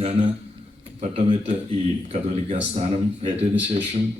ഞാൻ പട്ടമേറ്റ് ഈ കത്തോലിക്ക സ്ഥാനം ഏറ്റതിന് ശേഷം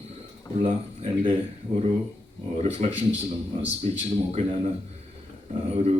ഉള്ള എന്റെ ഓരോ റിഫ്ലക്ഷൻസിലും സ്പീച്ചിലും ഒക്കെ ഞാൻ ഒരു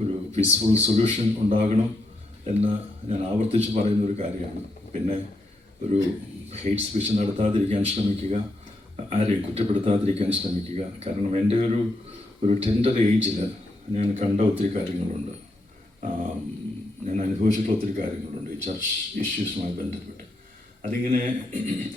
ഒരു പീസ്ഫുൾ സൊല്യൂഷൻ ഉണ്ടാകണം എന്ന് ഞാൻ ആവർത്തിച്ച് പറയുന്ന ഒരു കാര്യമാണ്. പിന്നെ ഒരു ഹെയ്റ്റ് സ്പീച്ച് നടത്താതിരിക്കാൻ ശ്രമിക്കുക ആരെയും കുറ്റപ്പെടുത്താതിരിക്കാൻ ശ്രമിക്കുക. കാരണം എന്റെ ഒരു ഒരു ടെൻഡർ ഏജിൽ ഞാൻ കണ്ട ഒത്തിരി കാര്യങ്ങളുണ്ട്. ഞാൻ അനുഭവിച്ചിട്ടുള്ള ഒത്തിരി കാര്യങ്ങളുണ്ട്. ഈ ചർച്ച് ഇഷ്യൂസുമായി ബന്ധപ്പെട്ട്. അതിങ്ങനെ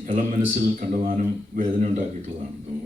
ഇളം മനസ്സിൽ കണ്ടമാനം വേദന ഉണ്ടാക്കിയിട്ടുള്ളതാണ്.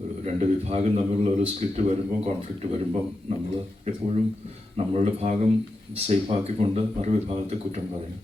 ഒരു രണ്ട് വിഭാഗം തമ്മിലുള്ള ഒരു സ്ക്രിപ്റ്റ് വരുമ്പോൾ കോൺഫ്ലിക്റ്റ് വരുമ്പം നമ്മൾ എപ്പോഴും നമ്മളുടെ ഭാഗം സേഫാക്കിക്കൊണ്ട് മറുവിഭാഗത്തെ കുറ്റം പറയും.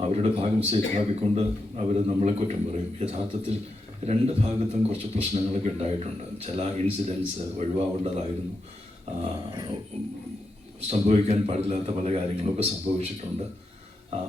അവരുടെ ഭാഗം സേഫാക്കിക്കൊണ്ട് അവർ നമ്മളെ കുറ്റം പറയും. യഥാർത്ഥത്തിൽ രണ്ട് ഭാഗത്തും കുറച്ച് പ്രശ്നങ്ങളൊക്കെ ഉണ്ടായിട്ടുണ്ട്. ചില ഇൻസിഡൻസ് ഒഴിവാവേണ്ടതായിരുന്നു. സംഭവിക്കാൻ പാടില്ലാത്ത പല കാര്യങ്ങളൊക്കെ സംഭവിച്ചിട്ടുണ്ട്.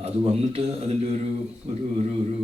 അത് വന്നിട്ട് അതിന്റെ ഒരു ഒരു ഒരു ഒരു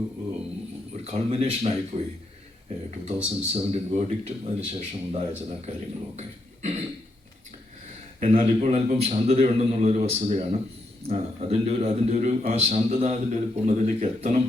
ഒരു കൾമിനേഷൻ ആയിപ്പോയി. ടു തൗസൻഡ് സെവന്റീൻ വേർഡിക്റ്റും അതിനുശേഷം ഉണ്ടായ ചില കാര്യങ്ങളുമൊക്കെ എന്നാൽ ഇപ്പോൾ അല്പം ശാന്തതയുണ്ടെന്നുള്ളൊരു വസ്തുതയാണ്. അതിന്റെ ഒരു അതിന്റെ ഒരു ആ ശാന്തത അതിന്റെ ഒരു പൂർണതയിലേക്ക് എത്തണം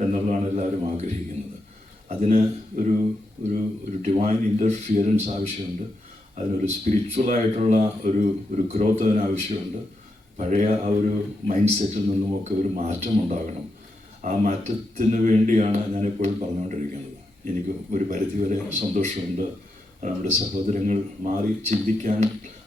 എന്നുള്ളതാണ് എല്ലാവരും ആഗ്രഹിക്കുന്നത്. അതിന് ഒരു ഒരു ഒരു ഡിവൈൻ ഇന്റർഫിയറൻസ് ആവശ്യമുണ്ട്. അതിനൊരു സ്പിരിച്വലായിട്ടുള്ള ഒരു ഒരു ഗ്രോത്ത് അതിനാവശ്യമുണ്ട്. പഴയ ആ ഒരു മൈൻഡ് സെറ്റിൽ നിന്നുമൊക്കെ ഒരു മാറ്റം ഉണ്ടാകണം. ആ മാറ്റത്തിന് വേണ്ടിയാണ് ഞാനിപ്പോഴും പറഞ്ഞുകൊണ്ടിരിക്കുന്നത്. എനിക്ക് ഒരു പരിധിവരെ സന്തോഷമുണ്ട്. നമ്മുടെ സഹോദരങ്ങൾ മാറി ചിന്തിക്കാൻ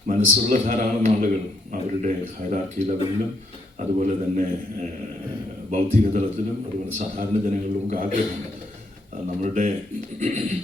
മനസ്സുള്ള ധാരാളം ആളുകൾ അവരുടെ ഹൈറാക്കി ലെവലിലും അതുപോലെ തന്നെ ബൗദ്ധിക തലത്തിലും അതുപോലെ സാധാരണ ജനങ്ങളിലും ഒക്കെ ആഗ്രഹമുണ്ട്. നമ്മളുടെ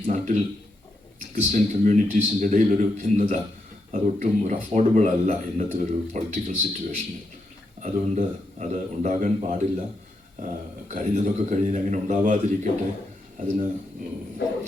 നാട്ടിൽ ക്രിസ്ത്യൻ കമ്മ്യൂണിറ്റീസിന്റെ ഇടയിൽ ഒരു ഭിന്നത അതൊട്ടും ഒരു അഫോർഡബിൾ അല്ല ഇന്നത്തെ ഒരു പൊളിറ്റിക്കൽ സിറ്റുവേഷനിൽ അതുകൊണ്ട് അത് ഉണ്ടാകാൻ പാടില്ല. കഴിഞ്ഞതൊക്കെ കഴിഞ്ഞ് അങ്ങനെ ഉണ്ടാവാതിരിക്കട്ടെ. അതിന്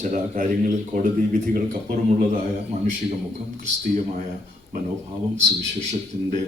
ചില കാര്യങ്ങളിൽ കോടതി വിധികൾക്കപ്പുറമുള്ളതായ മാനുഷിക മുഖം ക്രിസ്തീയമായ മനോഭാവം സുവിശേഷത്തിന്റെ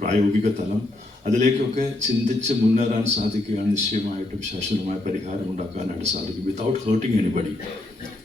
പ്രായോഗിക തലം അതിലേക്കൊക്കെ ചിന്തിച്ച് മുന്നേറാൻ സാധിക്കുകയാണ് നിശ്ചയമായിട്ടും ശാശ്വതമായ പരിഹാരം ഉണ്ടാക്കാനായിട്ട് സാധിക്കും. വിത്തൗട്ട് ഹേർട്ടിങ് എനിബഡി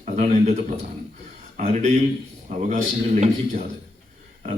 അതാണ് എന്റെ പ്രധാനം. ആരുടെയും അവകാശങ്ങൾ ലംഘിക്കാതെ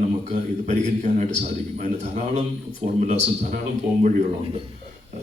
നമുക്ക് ഇത് പരിഹരിക്കാനായിട്ട് സാധിക്കും. അതിന് ധാരാളം ഫോർമുലാസും ധാരാളം പോകും വഴികളുണ്ട്.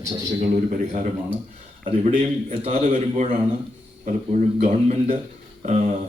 ചർച്ചകൾ ഒരു പരിഹാരമാണ്. അതെവിടെയും എത്താതെ വരുമ്പോഴാണ് പലപ്പോഴും ഗവൺമെന്റ്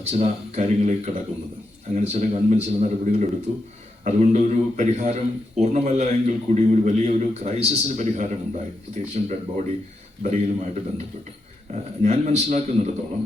ചില കാര്യങ്ങളിൽ കിടക്കുന്നത്. അങ്ങനെ ചില ഗവൺമെന്റ് ചില നടപടികൾ എടുത്തു. അതുകൊണ്ട് ഒരു പരിഹാരം പൂർണമല്ല എങ്കിൽ കൂടി ഒരു വലിയ ഒരു ക്രൈസിസിന് പരിഹാരം ഉണ്ടായി പ്രത്യേകിച്ചും ഡെഡ് ബോഡി ബറിയലുമായിട്ട് ബന്ധപ്പെട്ട്. ഞാൻ മനസ്സിലാക്കുന്നിടത്തോളം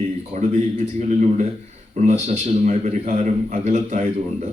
ഈ കോടതി വിധികളിലൂടെ ഉള്ള ശാശ്വതമായ പരിഹാരം അകലത്തായതുകൊണ്ട്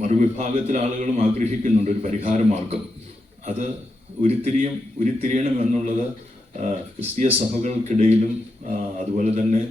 മറുവിഭാഗത്തിലെ ആളുകളും ആഗ്രഹിക്കുന്നുണ്ട് ഒരു പരിഹാര മാർഗം അത് ഉരുത്തിരിയും ഉരുത്തിരിയണം എന്നുള്ളത് ക്രിസ്തീയ സഭകൾക്കിടയിലും അതുപോലെ തന്നെ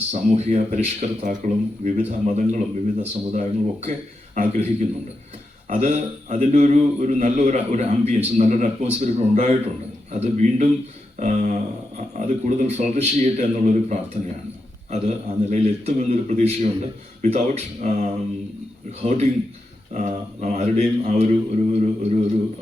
സാമൂഹിക പരിഷ്കർത്താക്കളും വിവിധ മതങ്ങളും വിവിധ സമുദായങ്ങളും ഒക്കെ ആഗ്രഹിക്കുന്നുണ്ട്. അത് അതിന്റെ ഒരു ഒരു നല്ല ഒരു ഒരു ആംബിയൻസ് നല്ലൊരു അറ്റ്മോസ്ഫിയർ ഇവിടെ ഉണ്ടായിട്ടുണ്ട്. അത് വീണ്ടും അത് കൂടുതൽ ഫ്ലറിഷ് ചെയ്യട്ടെ എന്നുള്ളൊരു പ്രാർത്ഥനയാണ്. അത് ആ നിലയിൽ എത്തുമെന്നൊരു പ്രതീക്ഷയുണ്ട്. വിതൗട്ട് ഹേർട്ടിങ് ആരുടെയും ആ ഒരു ഒരു ഒരു ഒരു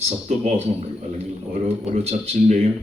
സത്വബോധമുണ്ടല്ലോ. അല്ലെങ്കിൽ ഓരോ ഓരോ ചർച്ചിന്റെയും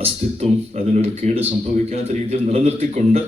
അസ്തിത്വം അതിനൊരു കേട് സംഭവിക്കാത്ത രീതിയിൽ നിലനിർത്തിക്കൊണ്ട്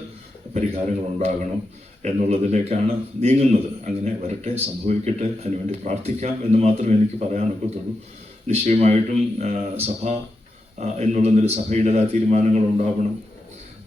പരിഹാരങ്ങൾ ഉണ്ടാകണം എന്നുള്ളതിലേക്കാണ് നീങ്ങുന്നത്. അങ്ങനെ വരട്ടെ സംഭവിക്കട്ടെ അതിനുവേണ്ടി പ്രാർത്ഥിക്കാം എന്ന് മാത്രമേ എനിക്ക് പറയാനൊക്കത്തുള്ളൂ. നിശ്ചയമായിട്ടും സഭ എന്നുള്ള നില സഭയുടേതായ തീരുമാനങ്ങൾ ഉണ്ടാവണം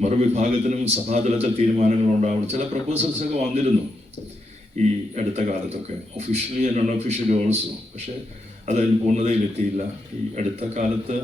മറുവിഭാഗത്തിനും സഭാതലത്തിൽ തീരുമാനങ്ങൾ ഉണ്ടാവണം ചില പ്രപ്പോസൽസൊക്കെ വന്നിരുന്നു ഈ അടുത്ത കാലത്തൊക്കെ. Officially and non officially also പക്ഷേ അത് അതിന് പൂർണതയിലെത്തിയില്ല. ഈ അടുത്ത കാലത്ത്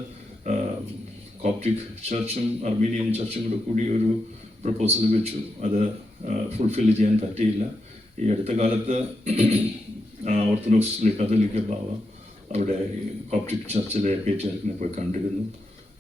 കോപ്റ്റിക് ചർച്ചും അർമീനിയൻ ചർച്ചും കൂടെ കൂടി ഒരു പ്രപ്പോസൽ വെച്ചു. അത് ഫുൾഫിൽ ചെയ്യാൻ പറ്റിയില്ല. ഈ അടുത്ത കാലത്ത് ഓർത്തഡോക്സ് കത്തോലിക്ക ബാവ അവിടെ കോപ്റ്റിക് ചർച്ചിലെ പേറ്റിയാർക്കിനെ പോയി കണ്ടിരുന്നു.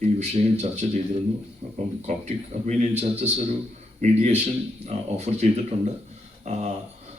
ഈ വിഷയം ചർച്ച ചെയ്തിരുന്നു. അപ്പം കോപ്റ്റിക് അർമീനിയൻ ചർച്ചസ് ഒരു മീഡിയേഷൻ ഓഫർ ചെയ്തിട്ടുണ്ട്.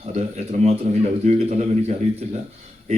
അത് എത്രമാത്രം അതിന്റെ ഔദ്യോഗിക തലം എനിക്ക് അറിയത്തില്ല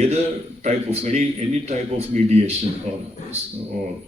ഏത് type of any any type of mediation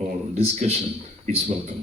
or discussion is welcome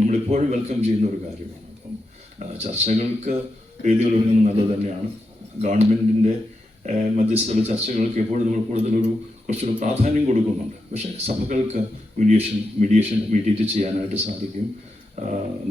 നമ്മളെപ്പോഴും വെൽക്കം ചെയ്യുന്ന ഒരു കാര്യമാണ്. അപ്പം ചർച്ചകൾക്ക് വേദികൾ ഒരുങ്ങുന്നത് നല്ലത് തന്നെയാണ്. ഗവൺമെന്റിന്റെ മധ്യസ്ഥത ചർച്ചകൾക്ക് എപ്പോഴും നമ്മൾ കൂടുതലൊരു കുറച്ചുകൂടി പ്രാധാന്യം കൊടുക്കുന്നുണ്ട്. പക്ഷേ സഭകൾക്ക് മീഡിയേഷൻ മീഡിയേഷൻ മീഡിയേറ്റ് ചെയ്യാനായിട്ട് സാധിക്കും.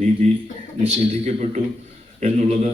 നീതി നിഷേധിക്കപ്പെട്ടു എന്നുള്ളത്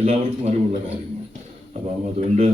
എല്ലാവർക്കും അറിവുള്ള കാര്യമാണ്. അപ്പം അതുകൊണ്ട്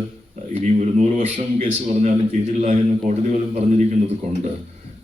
ഇനിയും ഒരു നൂറ് വർഷം കേസ് പറഞ്ഞാലും തീരില്ല എന്ന് കോടതി പോലും പറഞ്ഞിരിക്കുന്നത് കൊണ്ട്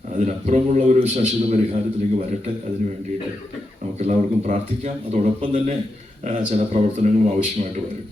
അതിനപ്പുറമുള്ള ഒരു ശാശ്വത പരിഹാരത്തിലേക്ക് വരട്ടെ. അതിനു വേണ്ടിയിട്ട് നമുക്കെല്ലാവർക്കും പ്രാർത്ഥിക്കാം. അതോടൊപ്പം തന്നെ ചില പ്രവർത്തനങ്ങളും ആവശ്യമായിട്ട് വരും.